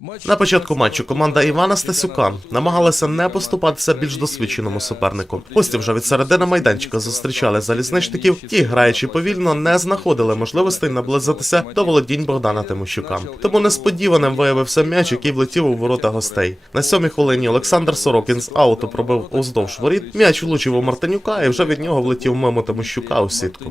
На початку матчу команда Івана Стасюка намагалася не поступатися більш досвідченому супернику. Гості вже від середини майданчика зустрічали залізничників, ті, граючи повільно, не знаходили можливостей наблизитися до володінь Богдана Тимощука. Тому несподіваним виявився м'яч, який влетів у ворота гостей. На сьомій хвилині Олександр Сорокін з ауту пробив уздовж воріт. М'яч влучив у Мартинюка, і вже від нього влетів мимо Тимощука у сітку.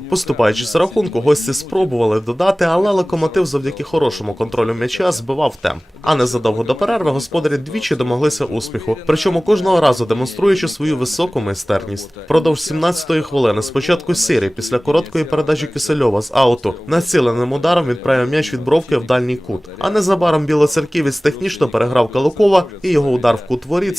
Поступаючи з рахунку, гості спробували додати, але локомотив завдяки хорошому контролю м'яча збивав темп. А незадовго до перерви господарі двічі домоглися успіху, причому кожного разу демонструючи свою високу майстерність. Продовж 17-ї хвилини спочатку Сірі після короткої передачі Кисельова з ауту націленим ударом відправив м'яч від бровки в дальній кут. А незабаром білоцерківець технічно переграв Калукова, і його удар в кут воріт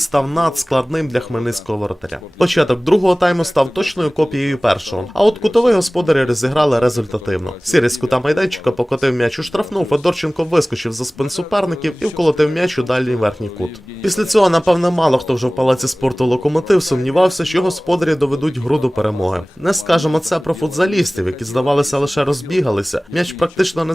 став надскладним для хмельницького воротаря. Початок другого тайму став точною копією першого. А от кутовий господарі розіграли результативно. Сірі з кута майданчика покотив м'яч у штрафну. Федорченко вискочив за спин суперників і вколотив м'яч у дальній верхній кут. Після цього, напевне, мало хто вже в палаці спорту локомотив сумнівався, що господарі доведуть гру до перемоги. Не скажемо це про футзалістів, які здавалося лише розбігалися. М'яч практично не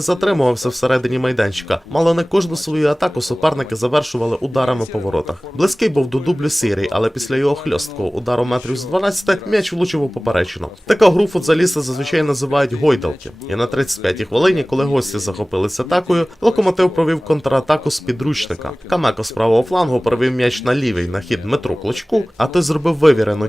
затримувався всередині майданчика. Мало не кожну свою атаку суперники завершували ударами по воротах. Близький був до дублю Сірій, але після його хльосткого удару метрів з 12 м'яч влучив у поперечину. Така гру футзалісти зазвичай називають гойдалки. І на 35-й хвилині, коли гості захопилися атакою, локомотив провів контратаку з підручника. Камеко з правого флангу провів м'яч на лівий на хід Дмитру Клочку, а той зробив вивірену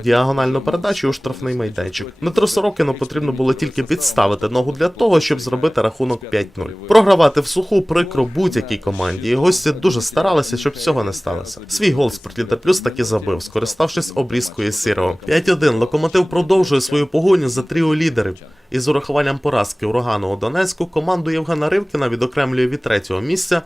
діагональну передачу у штрафний майданчик. Дмитру Сорокіну потрібно було тільки підставити ногу для того, щоб зробити рахунок 5-0. Програвати в суху прикро будь-якій команді, і гості дуже старалися, щоб цього не сталося. Свій гол Спортліда Плюс таки забив, скориставшись обрізкою Сірого. 5-1 локомотив продовжує свою погоню за тріо лідерів. І з урахуванням поразки урагану у Донецьку команду Євгена Ривкіна відокремлює від третього місця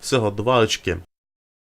всього два очки галочки.